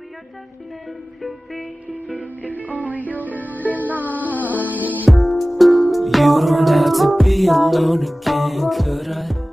You don't have to be alone again, could I?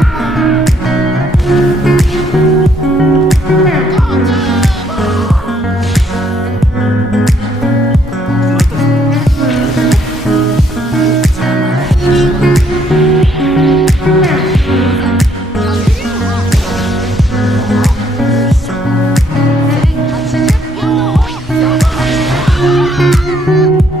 Thank you.